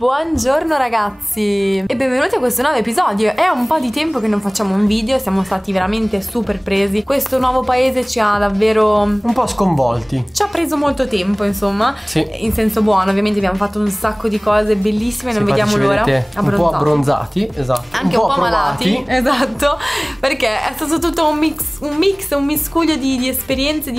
Buongiorno ragazzi e benvenuti a questo nuovo episodio. È un po' di tempo che non facciamo un video, siamo stati veramente super presi. Questo nuovo paese ci ha davvero un po' sconvolti. Ci ha preso molto tempo, insomma. Sì. In senso buono, ovviamente abbiamo fatto un sacco di cose bellissime, non vediamo l'ora. Un po' abbronzati, esatto. Anche un po', un po malati, esatto. Perché è stato tutto un mix, un mix, un miscuglio di, di esperienze, di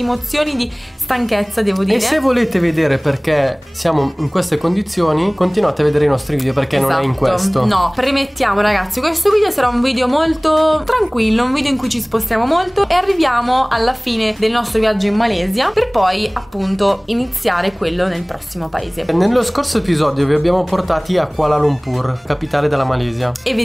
emozioni, di stanchezza, devo dire. E se volete vedere perché siamo in queste condizioni, continuate a vedere i nostri video perché esatto. non è in esatto. questo. No, premettiamo ragazzi, questo video sarà un video molto tranquillo, un video in cui ci spostiamo molto e arriviamo alla fine del nostro viaggio in Malesia per poi appunto iniziare quello nel prossimo paese. Nello scorso episodio vi abbiamo portati a Kuala Lumpur, capitale della Malesia. E vi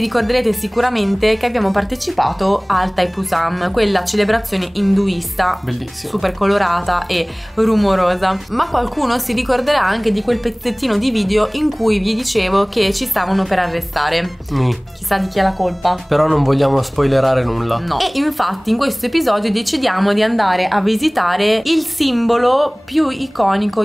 ricorderete sicuramente che abbiamo partecipato al Taipusam, quella celebrazione induista bellissima, super colorata e rumorosa. Ma qualcuno si ricorderà anche di quel pezzettino di video in cui vi dicevo che ci stavano per arrestare. Mi. Chissà di chi è la colpa. Però non vogliamo spoilerare nulla. No. E infatti in questo episodio decidiamo di andare a visitare il simbolo più iconico,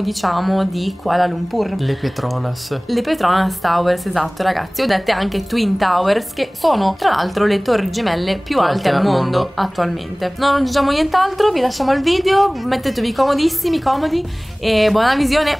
diciamo, di Kuala Lumpur. Le Petronas. Le Petronas Towers, esatto, ragazzi. Ho dette anche Twin Towers, che sono tra l'altro le torri gemelle più, più alte, al mondo, mondo attualmente. Non aggiungiamo nient'altro, vi lasciamo il video, mettetevi comodissimi, comodi e buona visione.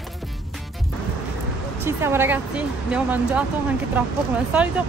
Ci siamo ragazzi, abbiamo mangiato anche troppo come al solito.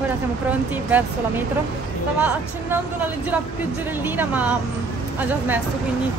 Ora siamo pronti verso la metro. Stava accennando una leggera pioggerellina ma mm, ha già smesso, quindi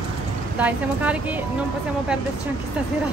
dai, siamo carichi, non possiamo perderci anche stasera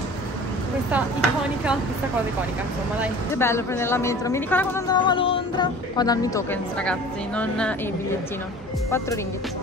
questa iconica, questa cosa iconica, insomma, dai. Che bello prendere la metro. Mi ricorda quando andavamo a Londra. Qua danno i tokens, ragazzi, non il bigliettino. 4 ringgit.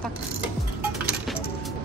Tac.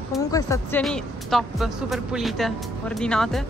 Comunque stazioni top, super pulite, ordinate.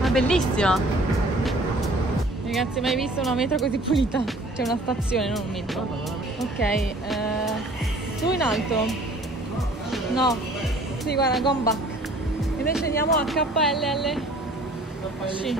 Ma bellissima! Ragazzi, mai visto una metro così pulita? C'è una stazione, non un metro. Ok, eh, su in alto. No. Sì, guarda, gone back. Invece andiamo a KLL. Sì.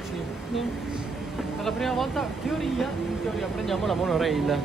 Per la prima volta, teoria, in teoria prendiamo la monorail.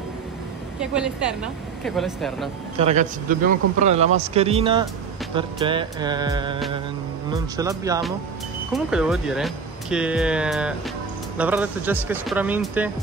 Che è quella esterna? Che quella esterna. Cioè ragazzi, dobbiamo comprare la mascherina perché eh, non ce l'abbiamo. Comunque devo dire che l'avrà detto Jessica sicuramente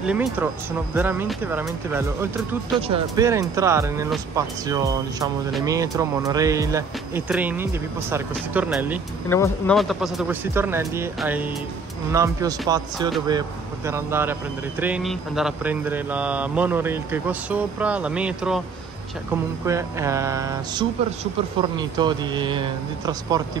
le metro sono veramente veramente belle oltretutto cioè, per entrare nello spazio diciamo delle metro, monorail e treni devi passare questi tornelli una volta passato questi tornelli hai un ampio spazio dove poter andare a prendere i treni andare a prendere la monorail che è qua sopra la metro. Cioè comunque è super super fornito di, di trasporti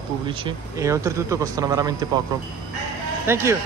pubblici e oltretutto costano veramente poco. Thank you.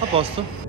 A posto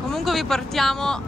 Comunque vi portiamo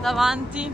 davanti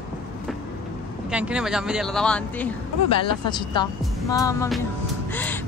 Perché anche noi vogliamo vederla davanti. Proprio bella sta città. Mamma mia.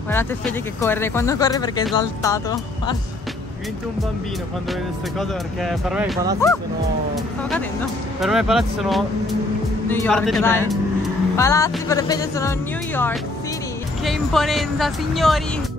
Guardate Fede che corre Quando corre perché è esaltato Divento un bambino quando vedo queste cose perché per me i palazzi uh, sono... Stavo cadendo. Per me i palazzi sono... New York dai me. Palazzi per Fede sono New York City. Che imponenza signori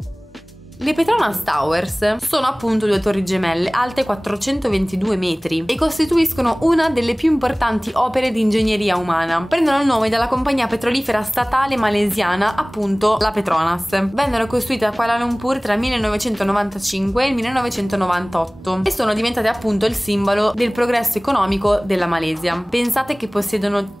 le Petronas Towers sono appunto due torri gemelle alte 422 metri e costituiscono una delle più importanti opere di ingegneria umana. Prendono il nome dalla compagnia petrolifera statale malesiana, appunto la Petronas. Vennero costruite a Kuala Lumpur tra il 1995 e il 1998 e sono diventate appunto il simbolo del progresso economico della Malesia. Pensate che possiedono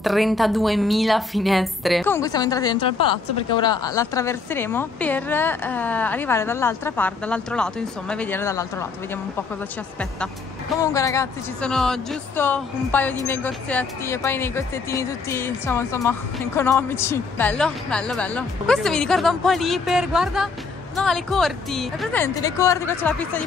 32.000 finestre. Comunque siamo entrati dentro al palazzo perché ora l'attraverseremo per eh, arrivare dall'altro dall'altra parte, dall'altro lato, insomma, e vedere dall'altro lato, vediamo un po' cosa ci aspetta. Comunque ragazzi ci sono giusto un paio di negozietti e poi i negoziettini tutti, diciamo, insomma, economici. Bello, bello, bello. Questo mi ricorda un po' l'Iper, guarda. No, le corti. È presente? Le corti, qua c'è la pista di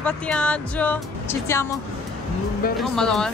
pattinaggio. Ci siamo? Un bel oh, madonna.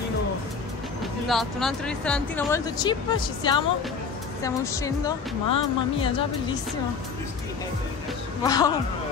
Esatto, un altro ristorantino molto cheap, ci siamo. stiamo uscendo. Mamma mia, già bellissimo. Wow.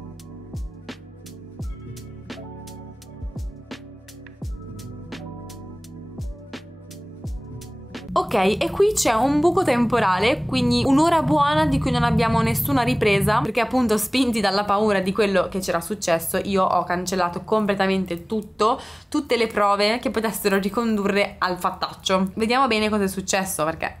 Ok, e qui c'è un buco temporale, quindi un'ora buona di cui non abbiamo nessuna ripresa, perché appunto spinti dalla paura di quello che c'era successo, io ho cancellato completamente tutto, tutte le prove che potessero ricondurre al fattaccio. Vediamo bene cosa è successo, perché...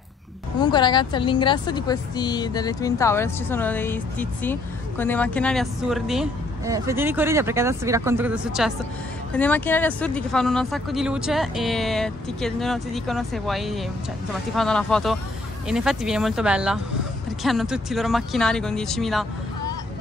Comunque ragazzi all'ingresso di questi delle Twin Towers ci sono dei tizi con dei macchinari assurdi. Eh, Federico ride perché adesso vi racconto cosa è successo. Con dei macchinari assurdi che fanno un sacco di luce e ti chiedono, ti dicono se vuoi, cioè insomma ti fanno la foto e in effetti viene molto bella perché hanno tutti i loro macchinari con 10.000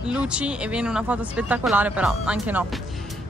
luci e viene una foto spettacolare però anche no.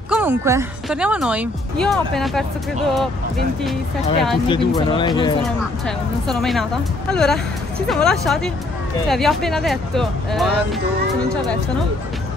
Comunque, torniamo a noi. Io ho appena perso credo 27 Vabbè, anni, e quindi due, sono- non non, che- sono, cioè, non sono mai nata. Allora, ci siamo lasciati. Cioè, vi ho appena detto eh, che non ci arrestano.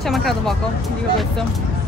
Ci è mancato poco, dico questo.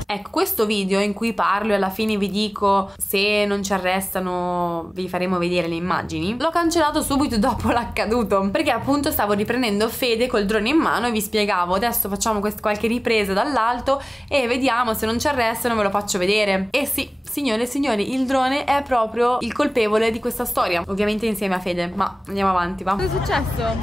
Ecco, questo video in cui parlo e alla fine vi dico se non ci arrestano vi faremo vedere le immagini, l'ho cancellato subito dopo l'accaduto, perché appunto stavo riprendendo Fede col drone in mano e vi spiegavo adesso facciamo qualche ripresa dall'alto e vediamo se non ci arrestano ve lo faccio vedere. E sì, signore e signori, il drone è proprio il colpevole di questa storia, ovviamente insieme a Fede, ma andiamo avanti, va. Cosa è successo?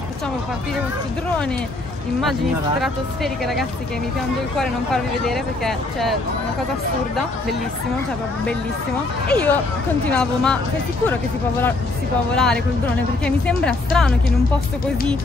Facciamo partire questo drone, immagini stratosferiche ragazzi che mi piange il cuore non farvi vedere perché c'è una cosa assurda, bellissimo, cioè proprio bellissimo. E io continuavo, ma sei sicuro che si può, vola- si può volare col drone? Perché mi sembra strano che in un posto così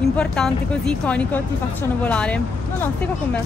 importante, così iconico ti facciano volare. No, no, stai qua con me.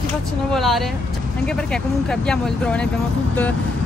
Ti facciano volare. Anche perché comunque abbiamo il drone, abbiamo tutti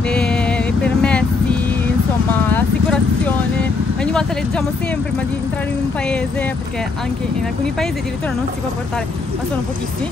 i permessi, insomma, l'assicurazione. Ogni volta leggiamo sempre prima di entrare in un paese, perché anche in alcuni paesi addirittura non si può portare, ma sono pochissimi.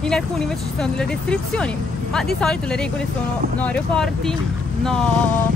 In alcuni invece ci sono delle restrizioni, ma di solito le regole sono no aeroporti, no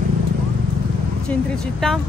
centri città,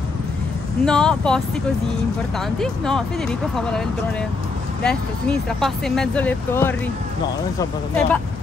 no posti così importanti. No, Federico fa volare il drone destra, sinistra, passa in mezzo alle torri. No, non so passato.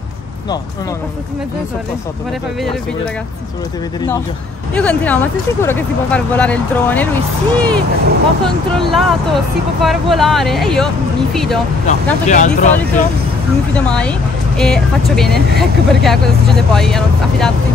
No, no, no, no, no, passato in mezzo non alle sono torri? passato in Vorrei farvi alle vedere il video, volete- ragazzi. Se volete vedere No. il video. Io continuavo, ma sei sicuro che si può far volare il drone? Lui sì, ho controllato, si può far volare e io mi fido, No, dato che che di solito sì. non mi fido mai e faccio bene, ecco perché cosa succede poi, a non affidarsi.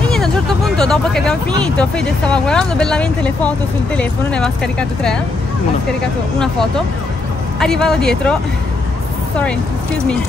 E niente, a un certo punto, dopo che abbiamo finito, Fede stava guardando bellamente le foto sul telefono, ne aveva scaricate tre, Una. ha scaricato una foto, arriva da dietro, sorry, excuse me,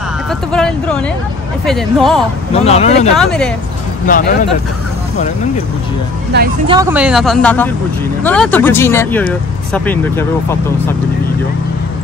hai fatto volare il drone? E Fede, no, no, no, non ho detto- telecamere. No, non ho detto. Guarda, non dire bugie. Dai, sentiamo come è andata. andata. Non dire bugine. Non ho detto bugine. Io, io, sapendo che avevo fatto un sacco di video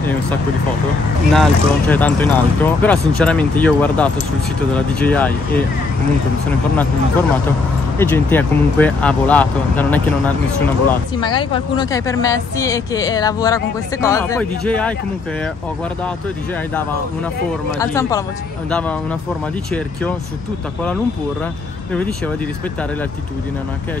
e un sacco di foto in alto, cioè tanto in alto, però sinceramente io ho guardato sul sito della DJI e comunque mi sono informato, informato e gente comunque ha volato, cioè non è che non ha nessuno volato. Sì, magari qualcuno che ha i permessi e che eh, lavora con queste No, cose. no, poi DJI comunque ho guardato e DJI dava una forma Alza di, un po' la voce. dava una forma di cerchio su tutta Kuala Lumpur dove diceva di rispettare l'altitudine no? che è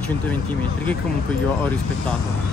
120 metri che comunque io ho rispettato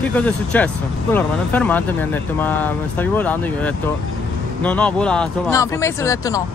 che cosa è successo? loro mi hanno fermato e mi hanno detto ma stavi volando? io ho detto non ho volato ma No, prima io fatto- solo detto no.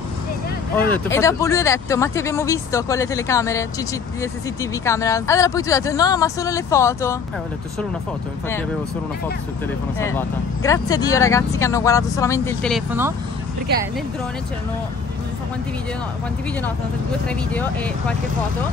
Detto, E dopo lui ha detto, ma ti abbiamo visto con le telecamere, CCTV camera. Allora poi tu hai detto, no, ma solo le foto. eh, ho detto solo una foto infatti Eh. avevo solo una foto sul telefono Eh, salvata Grazie a Dio ragazzi che hanno guardato solamente il telefono, perché nel drone c'erano non so quanti video, no, quanti video no, sono stati due o tre video e qualche foto.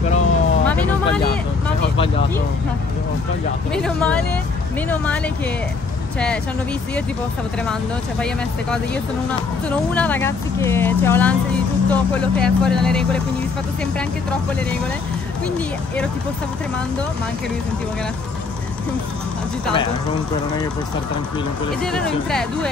però Ma meno male- ma ho sbagliato ho sbagliato Meno male, meno male che cioè, ci hanno visto, io tipo stavo tremando, cioè poi a me queste cose, io sono una, sono una ragazzi che cioè, ho l'ansia di tutto quello che è fuori dalle regole, quindi rispetto sempre anche troppo le regole, quindi ero tipo stavo tremando, ma anche lui sentivo che era agitato. Vabbè, comunque non è che puoi stare tranquillo in quelle Ed erano in tre, due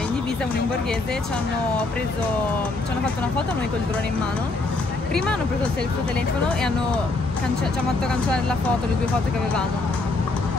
in divisa, uno in borghese, ci hanno preso, ci hanno fatto una foto a noi col drone in mano. Prima hanno preso il suo telefono e hanno ci hanno fatto cancellare la foto, le due foto che avevamo.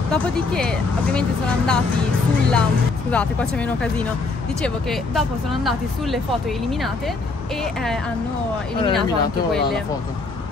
Dopodiché ovviamente sono andati sulla. Scusate, qua c'è meno casino. Dicevo che dopo sono andati sulle foto eliminate e eh, hanno eliminato, Allora, anche la- quelle.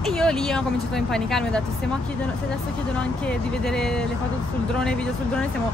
E io lì ho cominciato a impanicarmi, ho detto se, chiedono- se adesso chiedono anche di vedere le foto sul drone, i video sul drone, siamo,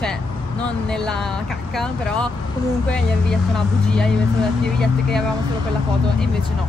cioè, non nella cacca, però comunque gli avevi detto una bugia, gli avevi detto, gli avevi detto che avevamo solo quella foto, e invece no.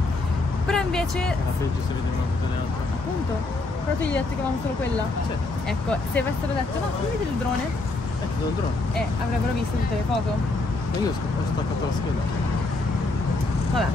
Però invece, Era peggio se vedevo una foto della foto. Però tu gli hai detto che avevamo solo quella. Sì. Ecco, se avessero detto no, vedi il drone? Eh, ti do il drone. Eh, avrebbero visto tutte le foto. Ma io ho staccato la scheda. Vabbè.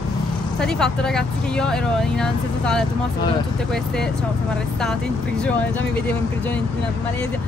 Sta di fatto ragazzi che io ero in ansia totale, ho detto ma se vedono tutte queste, cioè, siamo arrestati in prigione, già mi vedevo in prigione in, in Malesia.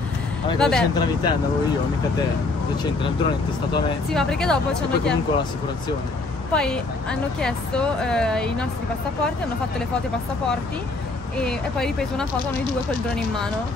Vabbè, Vabbè, c'entravi te, andavo io, mica te. Cosa c'entra? Il drone è testato a me. sì ma perché dopo ci hanno chiesto... comunque l'assicurazione. Poi hanno chiesto eh, i nostri passaporti, hanno fatto le foto ai passaporti e, e poi ripeto una foto noi due col drone in mano.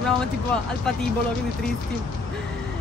Eravamo tipo al patibolo, quindi tristi.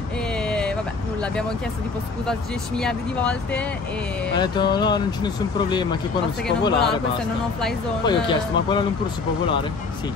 E vabbè, nulla, abbiamo chiesto tipo scusa 10 miliardi di volte e Ha detto no, non c'è nessun problema, che qua non si può non volare. volare, questa non ho fly zone. Poi ho chiesto, ma Kuala Lumpur si può volare? Sì.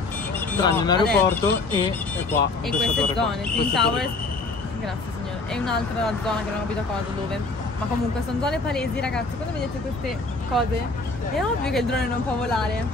Tranne No, in aeroporto e, e qua. e queste torre qua, zone, Twin Towers, qua. grazie signore, e un'altra zona che non ho capito cosa dove. Ma comunque sono zone palesi ragazzi, quando vedete queste cose è ovvio che il drone non può volare,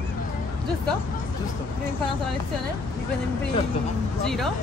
giusto? Giusto? Abbiamo imparato la lezione? Di prendere il primo Certo. giro?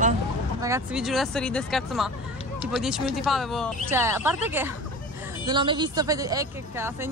Eh. Ragazzi vi giuro adesso rido e scherzo ma tipo 10 minuti fa avevo... Cioè a parte che non ho mai visto Federico... Eh che cazzo,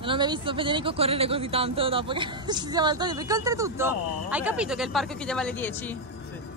non ho mai visto Federico correre così tanto dopo che ci siamo alzati perché oltretutto No, hai capito che il parco chiudeva alle 10? Sì.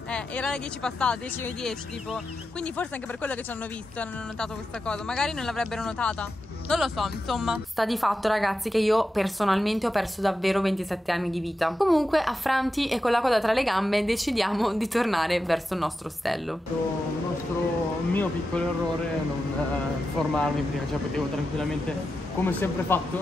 Eh, era alle 10 passate, 10 e 10 tipo. Quindi forse anche per quello che ci hanno visto hanno notato questa cosa. Magari non l'avrebbero notata. Non lo so, insomma. Sta di fatto, ragazzi, che io personalmente ho perso davvero 27 anni di vita. Comunque, affranti e con la coda tra le gambe, decidiamo di tornare verso il nostro ostello. Il nostro mio piccolo errore è non eh, informarmi prima, cioè potevo tranquillamente, come sempre fatto,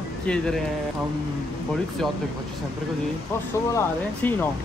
chiedere a un poliziotto, che faccio sempre così, posso volare? Sì, no,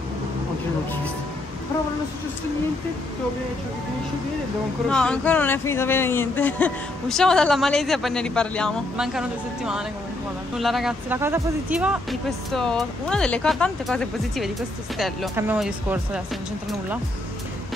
non ce l'ho chiesto. Però non è successo niente, tutto bene, cioè finisce bene, devo ancora No, uscire. ancora non è finito bene niente. Usciamo dalla Malesia e poi ne riparliamo. Mancano due settimane comunque. Vabbè. Nulla ragazzi, la cosa positiva di questo. Una delle co- tante cose positive di questo ostello. Cambiamo discorso adesso, non c'entra nulla.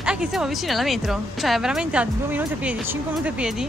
È che siamo vicini alla metro. Cioè, veramente a due minuti a piedi, cinque minuti a piedi.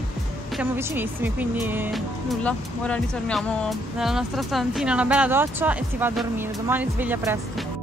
Siamo vicinissimi, quindi nulla. Ora ritorniamo nella nostra stantina, una bella doccia e si va a dormire. Domani sveglia presto.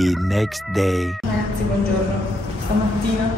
The next day. Ragazzi, buongiorno. Stamattina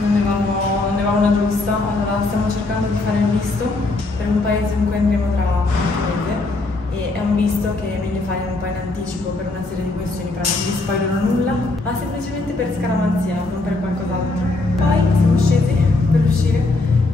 non avevamo, non avevamo una giusta, allora stiamo cercando di fare il visto per un paese in cui andremo tra qualche mese e è un visto che è meglio fare un po' in anticipo per una serie di questioni, però non vi spoilerò nulla, ma semplicemente per scaramanzia, non per qualcos'altro. Poi siamo scesi per uscire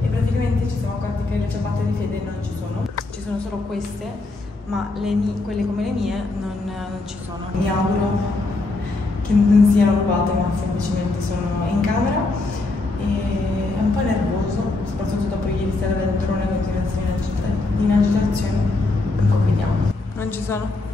e praticamente ci siamo accorti che le ciabatte di fede non ci sono, ci sono solo queste, ma le mie- quelle come le mie non, non ci sono. Mi auguro che non siano rubate ma semplicemente sono in camera e è un po' nervoso, soprattutto dopo ieri sera del drone a continuazione in agita- in agitazione. Un po' vediamo. Non ci sono.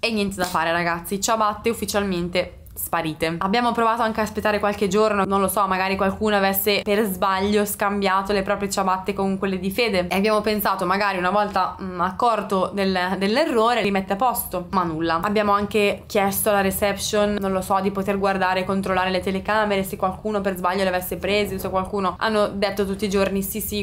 E niente da fare, ragazzi. Ciabatte ufficialmente sparite. Abbiamo provato anche a aspettare qualche giorno, non lo so, magari qualcuno avesse per sbaglio scambiato le proprie ciabatte con quelle di Fede e abbiamo pensato magari una volta mh, accorto del- dell'errore li mette a posto, ma nulla. Abbiamo anche chiesto alla reception, non lo so, di poter guardare e controllare le telecamere se qualcuno per sbaglio le avesse prese, se qualcuno hanno detto tutti i giorni sì sì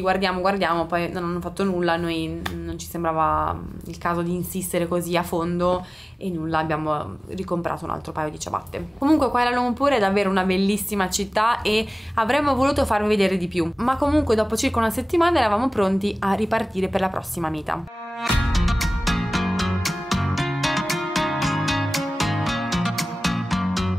guardiamo guardiamo, poi non hanno fatto nulla, noi non ci sembrava il caso di insistere così a fondo e nulla, abbiamo ricomprato un altro paio di ciabatte. Comunque Kuala Lumpur è davvero una bellissima città e avremmo voluto farvi vedere di più, ma comunque dopo circa una settimana eravamo pronti a ripartire per la prossima meta.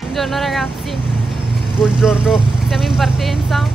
Buongiorno ragazzi, Buongiorno. siamo in partenza,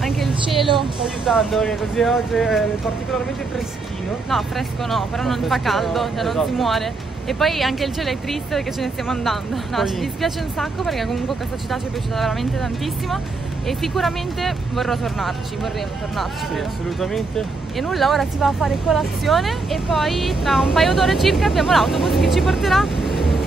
anche il cielo, Sto aiutando perché così oggi è particolarmente freschino. no fresco no, però non fa fresco no, caldo, cioè non esatto. si muore. E poi anche il cielo è triste perché ce ne stiamo andando. No, Poi- ci dispiace un sacco perché comunque questa città ci è piaciuta veramente tantissimo e sicuramente vorrò tornarci, vorremmo tornarci. Sì, assolutamente. E nulla, ora si va a fare colazione e poi tra un paio d'ore circa abbiamo l'autobus che ci porterà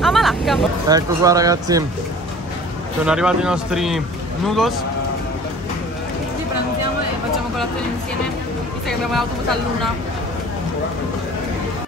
a Malacca. Ecco qua ragazzi, sono arrivati i nostri noodles. Ci pranziamo e facciamo colazione insieme, visto che abbiamo l'autobus a luna.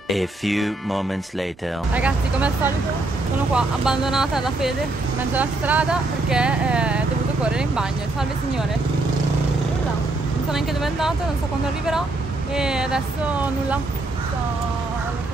A few moments later. Ragazzi, come al solito, sono qua abbandonata da Fede in mezzo alla strada perché eh, è dovuto correre in bagno. Salve signore. Nulla, non so neanche dove è andato, non so quando arriverà e adesso nulla. Sto,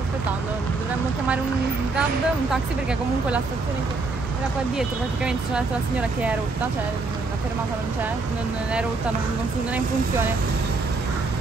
aspettando. Dovremmo chiamare un grab, un taxi perché comunque la stazione che era qua dietro praticamente detto la signora che è rotta, cioè fermata non c'è, non è rotta, non, non, non è in funzione.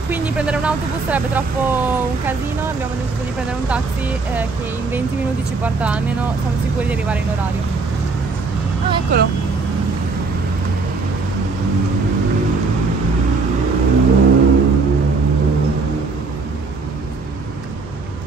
Quindi prendere un autobus sarebbe troppo un casino, abbiamo deciso di prendere un taxi eh, che in 20 minuti ci porta almeno, siamo sicuri di arrivare in orario. Ah, eccolo.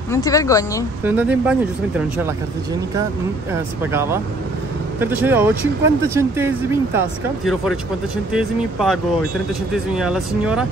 Non ti vergogni? Sono andato in bagno, giustamente non c'era la carta igienica, mm, eh, si pagava. 30 centesimi, avevo 50 centesimi in tasca, tiro fuori 50 centesimi, pago i 30 centesimi alla signora,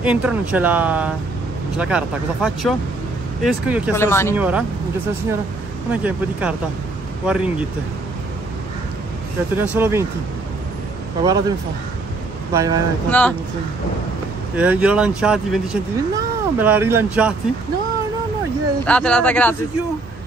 entro, non c'è la, non c'è la carta, cosa faccio? Esco, io ho chiesto alla mani. signora, ho chiesto alla signora, come che hai un po' di carta? One ringgit. Ho detto ne ho solo 20. Ma guardate mi fa. Vai, vai, vai. No. tanto inizio. E gliel'ho lanciati 20 centesimi. No, me l'ha rilanciati. No, no, no, yeah. Ah, te l'ha data gratis.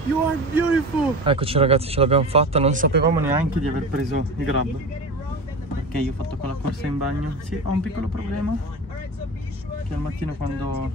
You, are beautiful. Eccoci ragazzi, ce l'abbiamo fatta. Non sapevamo neanche di aver preso il grab. Perché io ho fatto quella corsa in bagno. Sì, ho un piccolo problema. Che al mattino quando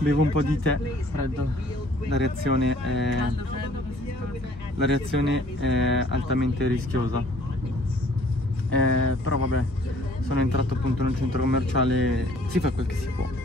bevo un po' di tè freddo, la reazione è, la reazione è altamente rischiosa. Eh, però vabbè, sono entrato appunto in un centro commerciale, si fa quel che si può.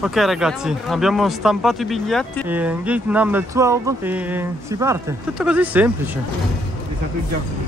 Ok ragazzi, abbiamo stampato i biglietti e gate number 12 e si parte. Tutto così semplice. È stato il gioco.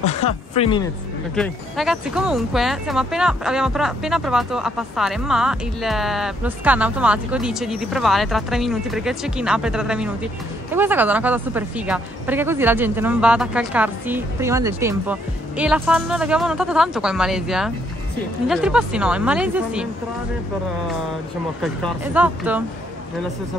Ah, 3 minutes, ok? Ragazzi comunque appena, abbiamo appena- appena provato a passare ma il, eh, lo scan automatico dice di riprovare tra 3 minuti perché il check-in apre tra 3 minuti e questa cosa è una cosa super figa perché così la gente non va ad accalcarsi prima del tempo e la fanno, l'abbiamo notato tanto qua in Malesia eh? Sì. Negli altri posti no, in Malesia fanno sì. entrare per, eh, diciamo, accalcarsi Esatto. nella stessa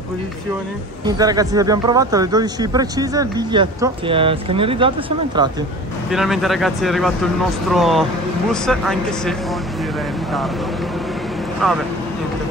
posizione. Niente ragazzi, abbiamo provato alle 12 precise, il biglietto si è scannerizzato e siamo entrati. Finalmente ragazzi è arrivato il nostro bus, anche se oggi era in ritardo. Vabbè, niente,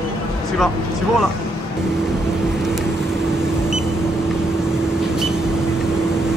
si va, si vola.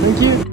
Thank you.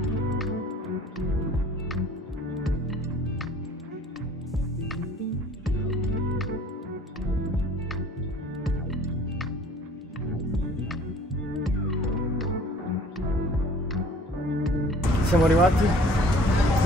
Siamo arrivati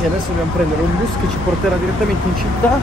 e adesso dobbiamo prendere un bus che ci porterà direttamente in città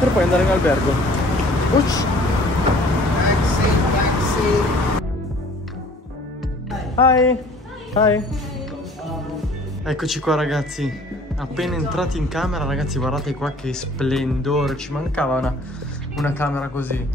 per poi andare in albergo. Ucci. Hi. Hi. Eccoci qua ragazzi. Appena entrati in camera, ragazzi, guardate qua che splendore. Ci mancava una, una camera così.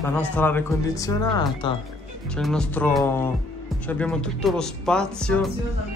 La nostra aria condizionata. C'è il nostro. Cioè abbiamo tutto lo spazio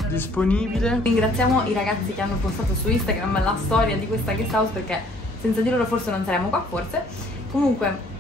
disponibile. Ringraziamo i ragazzi che hanno postato su Instagram la storia di questa guest house perché senza di loro forse non saremmo qua, forse. Comunque,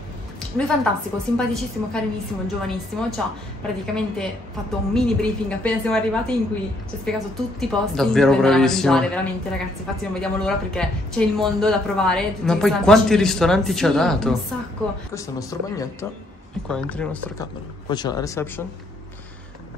lui è fantastico, simpaticissimo, carinissimo, giovanissimo, ci ha praticamente fatto un mini briefing appena siamo arrivati in cui ci ha spiegato tutti i posti Davvero bravissimo. mangiare, veramente ragazzi, infatti non vediamo l'ora perché c'è il mondo da provare. tutti Ma poi quanti ristoranti ci ha Sì, dato? Un sacco. Questo è il nostro bagnetto e qua entri in nostra camera. Qua c'è la reception.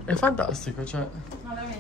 È fantastico, cioè.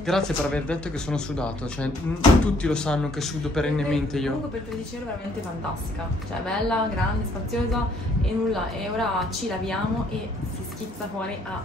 Grazie per aver detto che sono sudato, cioè tutti lo sanno che sudo perennemente io. Comunque per 13 euro è veramente fantastica, cioè bella, grande, spaziosa e nulla. E ora ci laviamo e si schizza fuori a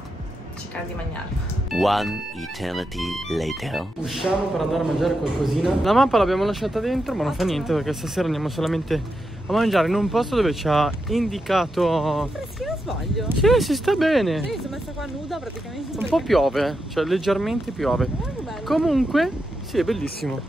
cercare di mangiare. One eternity later. Usciamo per andare a mangiare qualcosina. La mappa l'abbiamo lasciata dentro, ma non fa niente perché stasera andiamo solamente a mangiare in un posto dove ci ha indicato. Freschino sbaglio. Sì, si sta bene. Io mi sono messa qua nuda praticamente. Un po' piove, cioè leggermente piove. Comunque, sì, è bellissimo.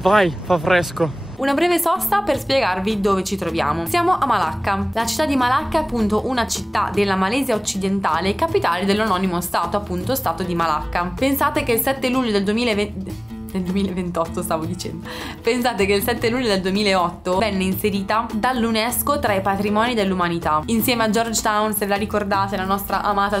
Vai, fa fresco. Una breve sosta per spiegarvi dove ci troviamo. Siamo a Malacca. La città di Malacca è appunto una città della Malesia occidentale, capitale dell'anonimo stato, appunto stato di Malacca. Pensate che il 7 luglio del 2020 del 2028 stavo dicendo. Pensate che il 7 luglio del 2008 venne inserita dall'UNESCO tra i patrimoni dell'umanità, insieme a Georgetown, se la ricordate, la nostra amata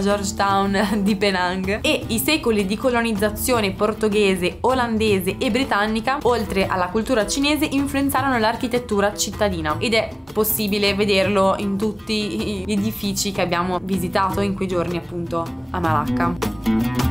Georgetown di Penang. E i secoli di colonizzazione portoghese, olandese e britannica, oltre alla cultura cinese, influenzarono l'architettura cittadina ed è possibile vederlo in tutti gli edifici che abbiamo visitato in quei giorni appunto a Malacca.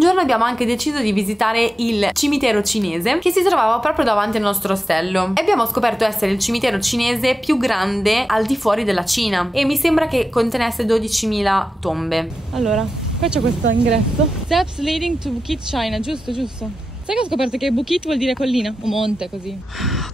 Giorno abbiamo anche deciso di visitare il cimitero cinese che si trovava proprio davanti al nostro ostello e abbiamo scoperto essere il cimitero cinese più grande al di fuori della Cina e mi sembra che contenesse 12.000 tombe. Allora, qua c'è questo ingresso. Steps leading to Bukit China, giusto, giusto. Sai che ho scoperto che Bukit vuol dire collina o monte così.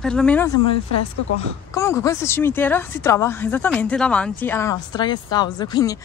Perlomeno siamo nel fresco qua. Comunque questo cimitero si trova esattamente davanti alla nostra guest house, quindi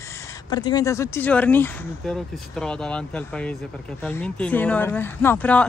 praticamente tutti i giorni. Un cimitero che si trova davanti al paese perché è talmente Sì, enorme. enorme. No, però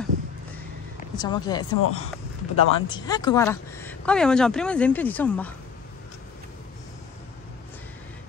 diciamo che siamo proprio davanti. Ecco, guarda, qua abbiamo già un primo esempio di tomba.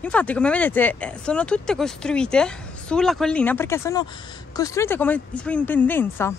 Infatti, come vedete, eh, sono tutte costruite sulla collina perché sono costruite come tipo in pendenza.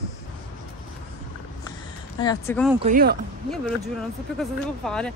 Ragazzi, comunque io, io ve lo giuro, non so più cosa devo fare.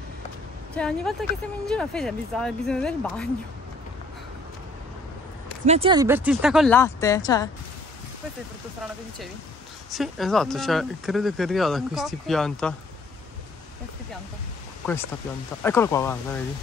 Cioè, ogni volta che siamo in giro, Fede ha bisogno del bagno. Smettila di berti il tè con latte, cioè. Questo è il frutto strano che dicevi? Sì, esatto, cioè credo che arriva da questi cocco. pianta. Queste piante. Questa pianta. Eccolo qua, guarda, vedi?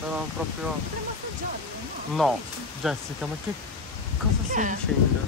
Sono proprio. Potremmo assaggiarlo, no? No, Jessica, ma che cosa stai dicendo?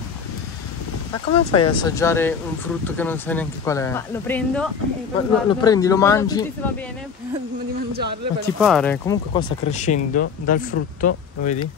Ma come fai ad assaggiare un frutto che non sai neanche qual è? Ma lo prendo e lo- guardo- lo prendi, lo mangi? tutti se va bene prima di mangiarlo. Ma ti pare? Comunque qua sta crescendo dal frutto, lo vedi?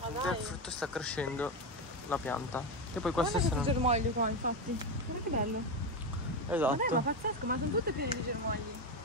Dal dai. frutto sta crescendo la pianta. E poi Guarda queste sono. germoglio qua, infatti. Guarda che bello. Ma dai, ma Esatto. pazzesco, ma sono tutte piene di germogli.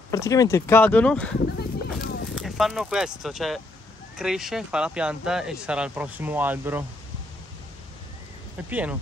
Praticamente cadono è e fanno questo, cioè cresce, fa la pianta e sarà il prossimo albero. È pieno.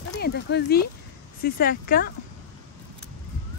Praticamente è così, si secca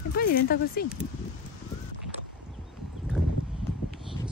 e poi diventa così.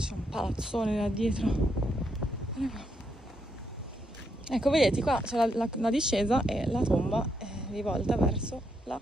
C'è un palazzone là dietro. Ecco, vedete qua c'è la, la- la discesa e la tomba è rivolta verso là.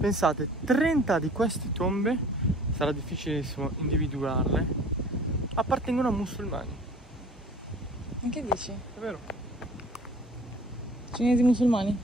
Pensate, 30 di queste tombe, sarà difficilissimo individuarle, appartengono a musulmani. Ma che dici? È vero? Cinesi musulmani?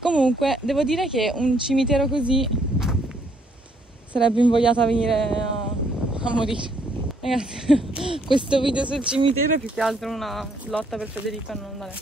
Comunque, devo dire che un cimitero così sarebbe invogliata a venire a, a morire. Ragazzi, questo video sul cimitero è più che altro una lotta per Federico a non andare.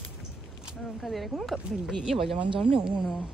A non cadere. Comunque, io voglio mangiarne uno.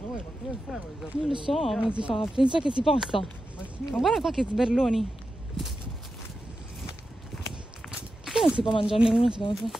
Ma come fai a? Non lo so come si fa, penso che si possa. Ma sì. Ma guarda qua che sberloni. Perché non si può mangiarne uno secondo te?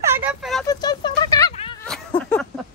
Raga, appena successo una cara!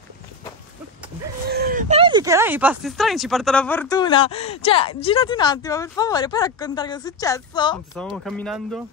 Che noi i pasti strani ci portano fortuna. Cioè, girati un attimo, per favore, puoi raccontare cosa è successo? Stavamo camminando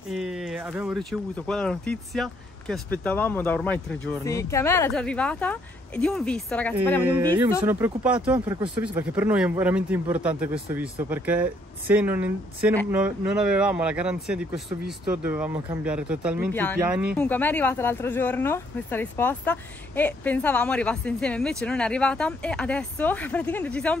e abbiamo ricevuto quella notizia che aspettavamo da ormai tre giorni. Sì, che a me era già arrivata e di un visto, ragazzi, E parliamo di un visto. Io mi sono preoccupato per questo visto perché per noi è veramente importante questo visto perché se non, se Eh. non- no- non avevamo la garanzia di questo visto dovevamo cambiare totalmente i piani. Comunque a me è arrivata l'altro giorno questa risposta e pensavamo arrivasse insieme, invece non è arrivata e adesso praticamente ci siamo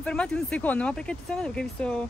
fermati un secondo, ma perché ti sei perché hai visto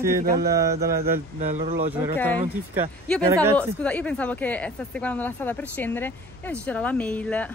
Sì, dal- dal- dal- dall'orologio è Ok. arrivata la notifica. Io E pensavo, ragazzi- scusa, io pensavo che stesse guardando la strada per scendere e invece c'era la mail,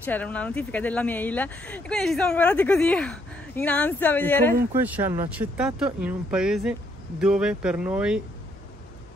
c'era una notifica della mail e quindi ci siamo guardati così in ansia a E vedere. comunque ci hanno accettato in un paese dove per noi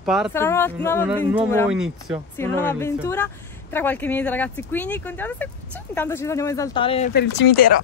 parte Sarà una un, nuova un avventura. nuovo inizio. Sì, un una nuova inizio. avventura tra qualche mese ragazzi, quindi continuate a seguirci, intanto ci andiamo a esaltare per il cimitero.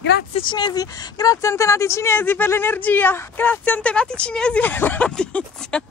Grazie cinesi, grazie antenati cinesi per l'energia, grazie antenati cinesi per la notizia.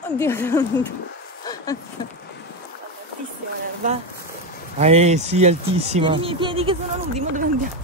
Oddio, sono altissima l'erba. Ah, eh, sì, altissima. I miei piedi che sono nudi, ma dove andiamo?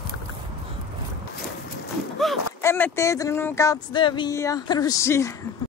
E mettetene in un cazzo di via per uscire.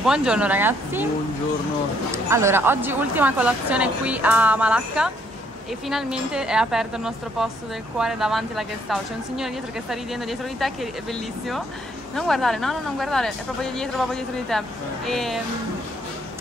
Buongiorno ragazzi. Buongiorno. Allora, oggi ultima colazione qui a Malacca e finalmente è aperto il nostro posto del cuore davanti alla guest house. C'è un signore dietro che sta ridendo dietro di te che è bellissimo. Non guardare, no, no, non guardare, è proprio dietro, proprio dietro di te. E, mm,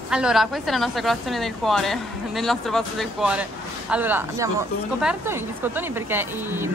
allora, questa è la nostra colazione del cuore, nel nostro posto del cuore. Allora, abbiamo scoperto i biscottoni perché i,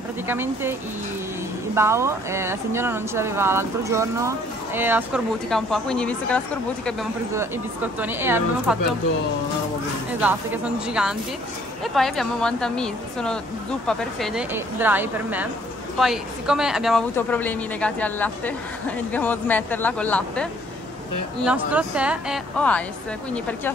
praticamente i, i bao, eh, la signora non ce l'aveva l'altro giorno e la scorbutica un po', quindi visto che la scorbutica abbiamo preso i biscottoni e abbiamo fatto... una roba. Esatto, che sono giganti. E poi abbiamo Wonton Mi, sono zuppa per Fede e dry per me. Poi, siccome abbiamo avuto problemi legati al latte e dobbiamo smetterla col latte, il nostro tè è Oice, quindi per chi ha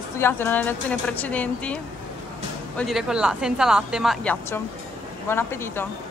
studiato nelle lezioni precedenti vuol dire con la, senza latte ma ghiaccio. Buon appetito!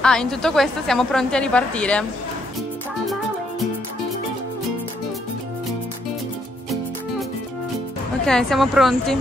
Ah, in tutto questo siamo pronti a ripartire. Ok, siamo pronti,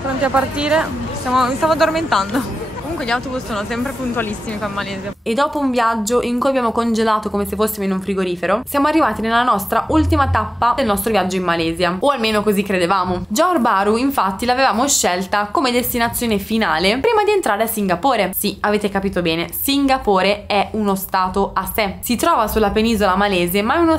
pronti a partire. Siamo, mi stavo addormentando. Comunque gli autobus sono sempre puntualissimi qua in Malesia. E dopo un viaggio in cui abbiamo congelato come se fossimo in un frigorifero, siamo arrivati nella nostra ultima tappa del nostro viaggio in Malesia. O almeno così credevamo. Johor Bahru, infatti, l'avevamo scelta come destinazione finale prima di entrare a Singapore. Sì, avete capito bene, Singapore è uno stato a sé. Si trova sulla penisola malese, ma è uno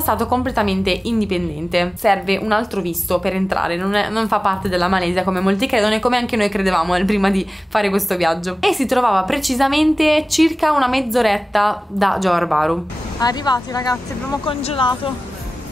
stato completamente indipendente. Serve un altro visto per entrare, non, è, non fa parte della Malesia come molti credono e come anche noi credevamo prima di fare questo viaggio. E si trovava precisamente circa una mezz'oretta da Johor Bahru. Arrivati ragazzi, abbiamo congelato.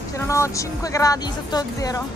C'erano 5 gradi sotto zero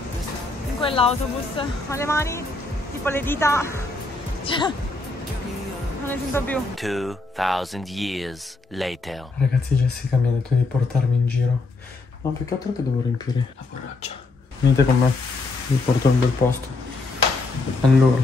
in quell'autobus. Ma le mani, tipo le dita, cioè, non ne sento più. 2000 years later. Ragazzi, Jessica mi ha detto di portarmi in giro. Ma più che altro che devo riempire la borraccia. Venite con me, vi porto in un bel posto. Allora,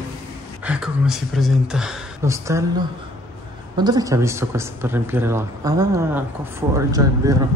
ecco come si presenta l'ostello. Ma dov'è che ha visto questo per riempire l'acqua? Ah, qua fuori, già è vero.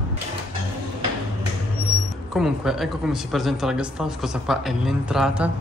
Comunque, ecco come si presenta la guest house. Questa qua è l'entrata.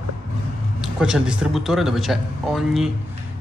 Qua c'è il distributore dove c'è ogni,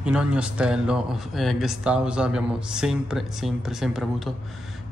in ogni ostello e guest house abbiamo sempre, sempre, sempre avuto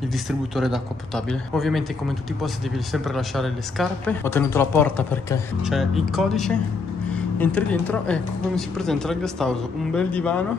il distributore d'acqua potabile. Ovviamente come tutti i posti devi sempre lasciare le scarpe. Ho tenuto la porta perché c'è il codice. Entri dentro ecco come si presenta la guest house. Un bel divano,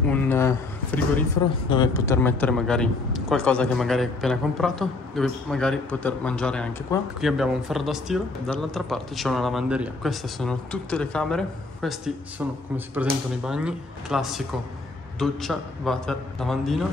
un eh, frigorifero dove poter mettere magari qualcosa che magari hai appena comprato, dove magari poter mangiare anche qua. Qui abbiamo un ferro da stiro, dall'altra parte c'è una lavanderia. Queste sono tutte le camere, questi sono come si presentano i bagni, classico doccia, water, lavandino,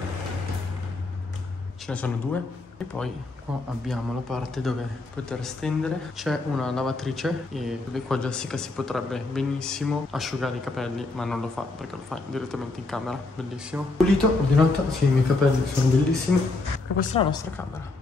ce ne sono due e poi qua abbiamo la parte dove poter stendere. C'è una lavatrice e dove qua Jessica si potrebbe benissimo asciugare i capelli ma non lo fa perché lo fa direttamente in camera. Bellissimo. Pulito ordinato sì i miei capelli sono bellissimi. E questa è la nostra camera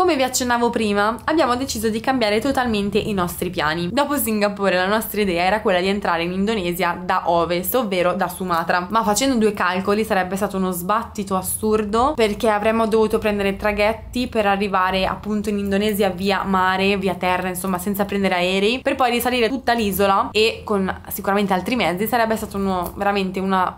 come vi accennavo prima, abbiamo deciso di cambiare totalmente i nostri piani. Dopo Singapore la nostra idea era quella di entrare in Indonesia da ovest, ovvero da Sumatra. Ma facendo due calcoli sarebbe stato uno sbattito assurdo perché avremmo dovuto prendere traghetti per arrivare appunto in Indonesia via mare, via terra, insomma senza prendere aerei, per poi risalire tutta l'isola e con sicuramente altri mezzi sarebbe stata veramente una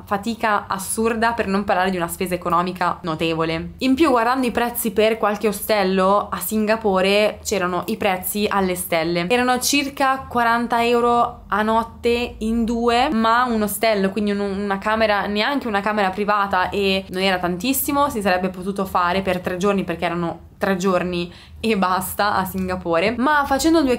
fatica assurda per non parlare di una spesa economica notevole. In più guardando i prezzi per qualche ostello a Singapore c'erano i prezzi alle stelle. Erano circa 40 euro a notte in due, ma un ostello, quindi una camera, neanche una camera privata e non era tantissimo, si sarebbe potuto fare per tre giorni perché erano tre giorni e basta a Singapore. Ma facendo due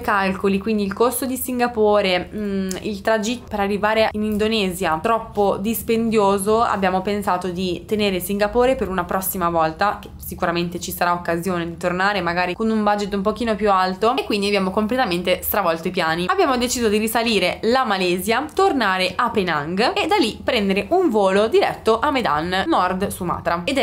calcoli quindi il costo di Singapore mh, mm, il tragitto per arrivare in Indonesia troppo dispendioso abbiamo pensato di tenere Singapore per una prossima volta che sicuramente ci sarà occasione di tornare magari con un budget un pochino più alto e quindi abbiamo completamente stravolto i piani. Abbiamo deciso di risalire la Malesia tornare a Penang e da lì prendere un volo diretto a Medan nord Sumatra. Ed è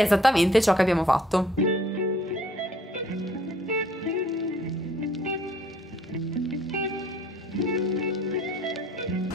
esattamente ciò che abbiamo fatto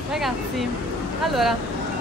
Ragazzi, allora,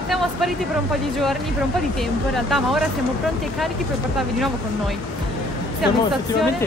siamo spariti per un po' di giorni, per un po' di tempo in realtà, ma ora siamo pronti e carichi per portarvi di nuovo con noi. Siamo in stazione.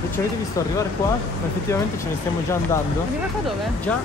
Non ci avete visto arrivare qua, ma effettivamente ce ne stiamo già andando. Arriva qua dove? Già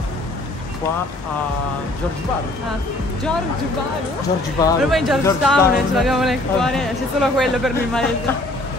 qua a George Baru. Ah, George Baru? George Baru. Ormai in Georgetown, George ce l'abbiamo nel cuore, c'è solo quello per noi malese.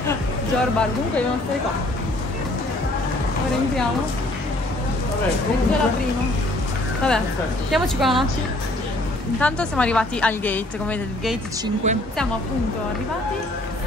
George Baru, comunque dobbiamo stare qua. Ora entriamo. Vabbè, comunque... La prima. Vabbè, mettiamoci qua una Intanto siamo arrivati al gate, come vedete, il gate 5. Siamo appunto arrivati,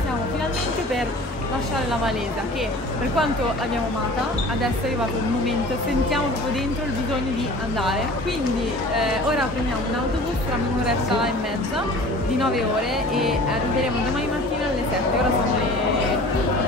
siamo finalmente per lasciare la Malesia che per quanto l'abbiamo amata adesso è arrivato il momento, sentiamo proprio dentro il bisogno di andare. Quindi eh, ora prendiamo un autobus tra un'oretta e mezza di 9 ore e arriveremo domani mattina alle 7, ora sono le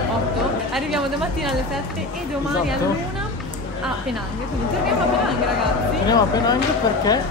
8. Arriviamo domattina alle 7 e domani esatto. a luna a Penang, quindi torniamo a Penang ragazzi. Andiamo a Penang perché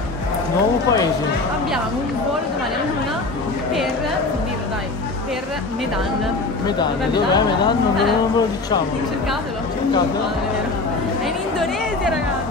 nuovo paese. Abbiamo un volo domani a luna per, non dirlo dai, per Medan. Medan, Dov'è dov'è Medan? Non, ve- Eh, non ve lo diciamo. Cercatelo. Cercatelo. Ah, non è in Indonesia ragazzi.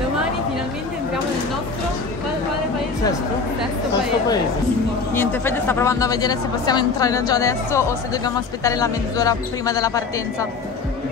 Domani finalmente entriamo nel nostro quale paese? Sesto? Sesto Sesto paese. paese. Niente, Fede sta provando a vedere se possiamo entrare già adesso o se dobbiamo aspettare la mezz'ora prima della partenza.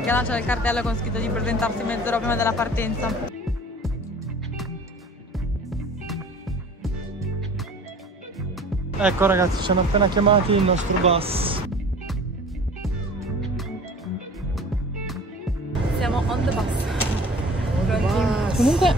Che c'è il cartello con scritto di presentarsi mezz'ora prima della partenza. Ecco ragazzi, ci hanno appena chiamati il nostro bus. Siamo on the bus. Pronti? Comunque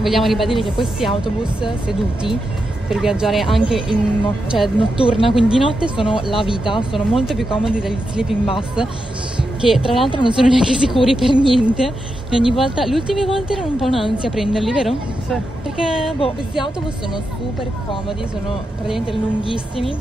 vogliamo ribadire che questi autobus seduti per viaggiare anche in no- cioè, notturna, quindi di notte sono la vita, sono molto più comodi degli sleeping bus che tra l'altro non sono neanche sicuri per niente e ogni volta, le ultime volte erano un po' un'ansia prenderli, vero? Sì. Perché boh, questi autobus sono super comodi, sono praticamente lunghissimi,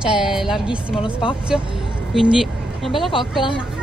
cioè è larghissimo lo spazio, quindi una bella coccola.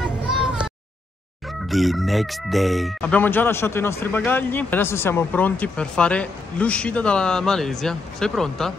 the next day. Abbiamo già lasciato i nostri bagagli. Adesso siamo pronti per fare l'uscita dalla Malesia. Sei pronta?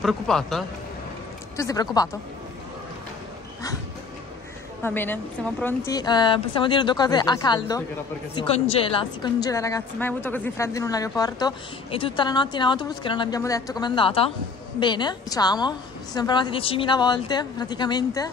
Preoccupata? Tu sei preoccupato? Va bene, siamo pronti. Eh, possiamo dire due cose a caldo. Si congela, si congela ragazzi. Mai avuto così freddo in un aeroporto. E tutta la notte in autobus che non abbiamo detto com'è andata. Bene, diciamo. Si sono fermati 10.000 volte praticamente.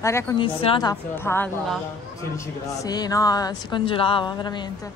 L'aria condizionata a palla. 16 gradi. Sì, no, si congelava veramente.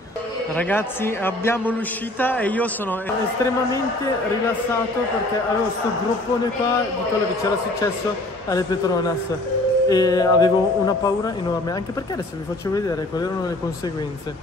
Ragazzi, abbiamo l'uscita e io sono estremamente rilassato perché avevo sto groppone qua di quello che c'era successo alle Petronas e avevo una paura enorme, anche perché adesso vi faccio vedere quali erano le conseguenze.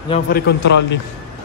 Andiamo a fare i controlli.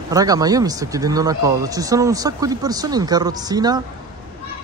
Raga, ma io mi sto chiedendo una cosa, ci sono un sacco di persone in carrozzina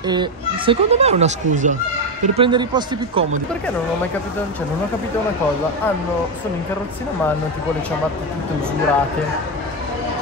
e secondo me è una scusa per prendere i posti più comodi. Perché non ho mai capito, cioè non ho capito una cosa, hanno, sono in carrozzina ma hanno tipo le ciabatte tutte usurate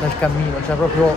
nel cammino, cioè proprio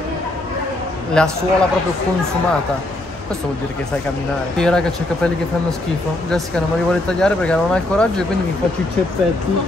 la suola proprio consumata. Questo vuol dire che sai camminare. Sì, raga, c'ho i capelli che fanno schifo. Jessica non me li vuole tagliare perché non ha il coraggio e quindi mi faccio i ceppetti.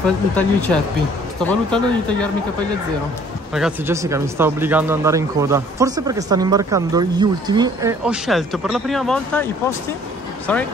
Fa- Mi taglio i ceppi. Sto valutando di tagliarmi i capelli a zero. Ragazzi, Jessica mi sta obbligando ad andare in coda. Forse perché stanno imbarcando gli ultimi e ho scelto per la prima volta i posti. Sorry?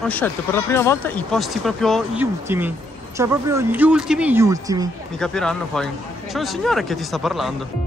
Ho scelto per la prima volta i posti proprio gli ultimi. Cioè proprio gli ultimi, gli ultimi. Mi capiranno poi. C'è un signore che ti sta parlando.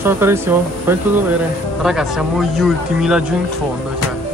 Ciao carissimo, fai il tuo dovere. Raga, siamo gli ultimi laggiù in fondo, cioè.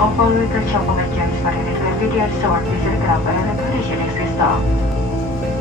Operator Chocolate James Marines Brigadier Sword Visual Grabber and Collision Exista.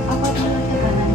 Apabila tekanan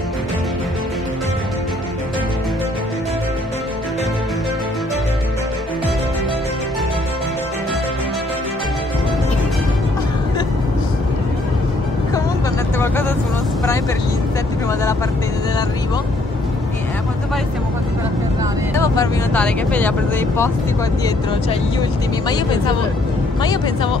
qua dietro, cioè gli ultimi, ma io pensavo. Ma io pensavo.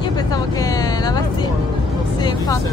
Io pensavo che l'avessi. Sì, infatti.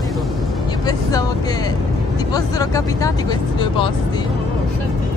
Io pensavo che ti fossero capitati questi due posti.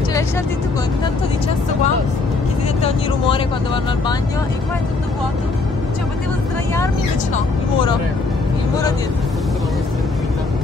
Ce li hai scelti tu con tanto di cesso qua che si sente ogni rumore quando vanno al bagno e qua è tutto vuoto. Cioè potevo sdraiarmi invece no, il muro. Il muro dietro.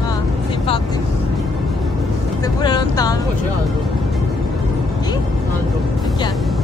Ah, sì, infatti. Seppure lontano. Poi c'è Aldo. Chi? Aldo. Chi è?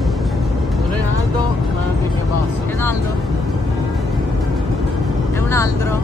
Non è Aldo, ma è anche che basso. È un altro. È un altro.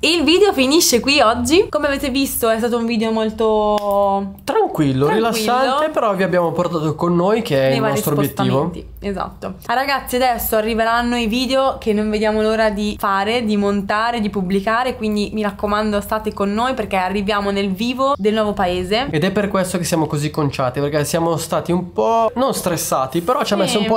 Il video finisce qui oggi. Come avete visto è stato un video molto... tra tranquillo, Tranquillo. rilassante, però vi abbiamo portato con noi che è nei il nostro obiettivo. Esatto. Ah, ragazzi, adesso arriveranno i video che non vediamo l'ora di fare, di montare, di pubblicare, quindi mi raccomando state con noi perché arriviamo nel vivo del nuovo paese. Ed è per questo che siamo così conciati, perché siamo stati un po' non stressati, però ci ha messo un po'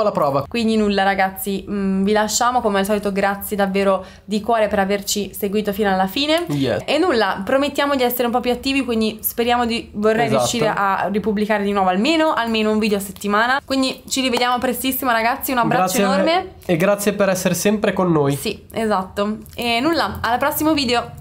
alla prova. Quindi nulla ragazzi, mm, vi lasciamo come al solito, grazie davvero di cuore per averci seguito fino alla fine. Yes. E nulla, promettiamo di essere un po' più attivi, quindi speriamo di vorrei Esatto. riuscire a ripubblicare di nuovo almeno, almeno un video a settimana. Quindi ci rivediamo prestissimo ragazzi, un abbraccio Grazie enorme. e grazie per essere sempre con noi. Sì, esatto. E nulla, al prossimo video.